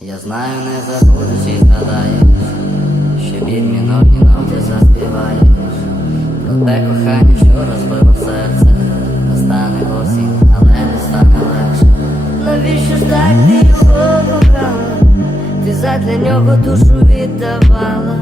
Я знаю, не забудеш і згадаєш, що відмінотні ноти заспіваєш. Про те кохання, що розбило серце, настане осінь, але не стане легше. Навіщо ж так ти його кохала? Ти задля нього душу віддавала.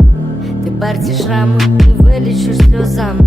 Тепер ці шрами не вилічиш сльозами.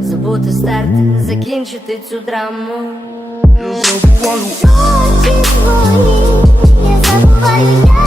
Забути стерти, закінчити цю драму. Я забуваю, Nobody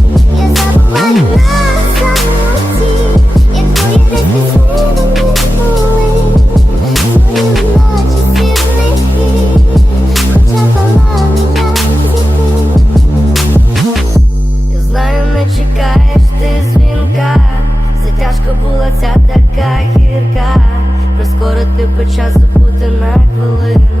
була ця така гірка. Прискорити по часу бути на хвилину.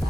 Bye.